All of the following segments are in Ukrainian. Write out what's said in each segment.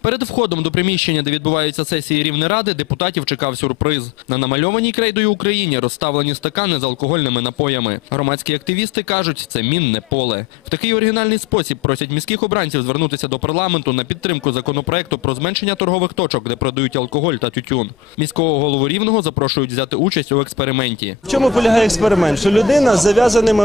Перед входом до приміщення, де відбуваються сесії Рівнеради, депутатів чекав сюрприз. На намальованій крейдою Україні розставлені стакани з алкогольними напоями. Громадські активісти кажуть, це мінне поле. В такий оригінальний спосіб просять міських обранців звернутися до парламенту на підтримку законопроекту про зменшення торгових точок, де продають алкоголь та тютюн. Міського голову Рівного запрошують взяти участь у експерименті. В чому полягає експеримент? Що людина з зав'язаними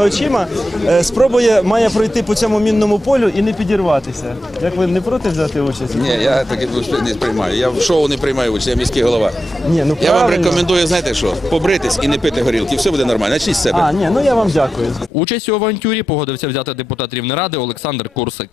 очима е, спробує має пройти по цьому мінному полю і не підірватися. Як ви не проти взяти участь? Ні, я таке не приймаю. Я в шоу не приймаю участь, я міський голова. Ні, ну Я вам правильно. рекомендую, знаєте що, побритись і не пити горілки. Все буде нормально. Начніть з себе. А, ні, ну я вам дякую. Участь у авантюрі погодився взяти депутат Рівнеради Олександр Курсик.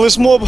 Флешмоб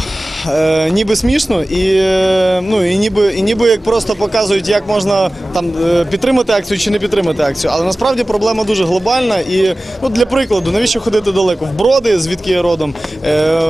е, ніби смішно, і, е, ну, і, ніби, і ніби як просто показують, як можна там е, підтримати акцію чи не підтримати акцію. Але насправді проблема дуже глобальна. І ну, для прикладу, навіщо ходити далеко? В броди, звідки я родом, е,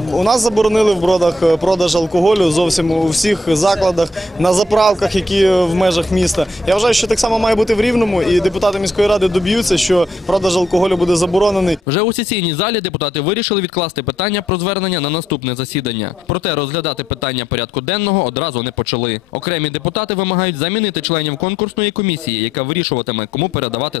у нас заборонили в бродах е, продаж алкоголю зовсім у всіх закладах, на заправках, які в межах міста. Я вважаю, що так само має бути в Рівному, і депутати міської ради доб'ються, що продаж алкоголю буде заборонений. Вже у сесійній залі депутати вирішили відкласти питання про звернення на наступне засідання. Проте розглядати питання порядку денного одразу не почали. Окремі депутати вимагають замінити членів конкурсної комісії, яка вирішуватиме, кому передавати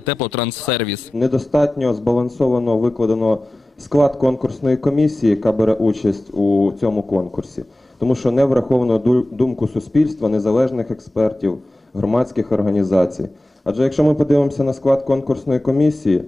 теплотранссервіс. недостатньо збалансовано викладено склад конкурсної комісії, яка бере участь у цьому конкурсі, тому що не враховано думку суспільства, незалежних експертів, громадських організацій. Адже якщо ми подивимося на склад конкурсної комісії,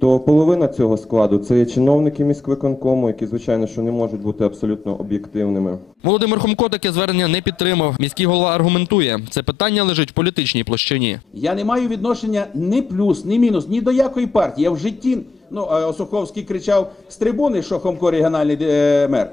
то половина цього складу це є чиновники міськвиконкому, які, звичайно, що не можуть бути абсолютно об'єктивними. Володимир Хомко таке звернення не підтримав. Міський голова аргументує, це питання лежить в політичній площині. Я не маю відношення ні плюс, ні мінус, ні до якої партії. Я в житті, ну, а Осуховський кричав з трибуни, що Хомко регіональний е, мер.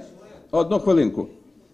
Одну хвилинку.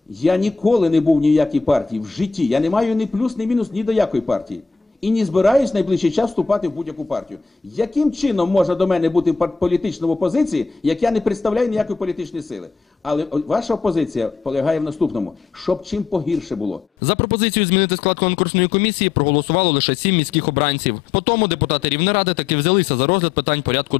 Я ніколи не був ніякій партії в житті. Я не маю ні плюс, ні мінус, ні до якої партії. І не збираюсь найближчий час вступати в будь-яку партію. Яким чином можна до мене бути політично в опозиції, як я не представляю ніякої політичної сили? Але ваша опозиція полягає в наступному, щоб чим погірше було. За пропозицію змінити склад конкурсної комісії проголосувало лише сім міських обранців. По тому депутати Рівнеради таки взялися за розгляд питань порядку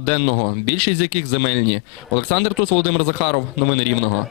денного, більшість з яких земельні. Олександр Тус, Володимир Захаров. Новини Рівного.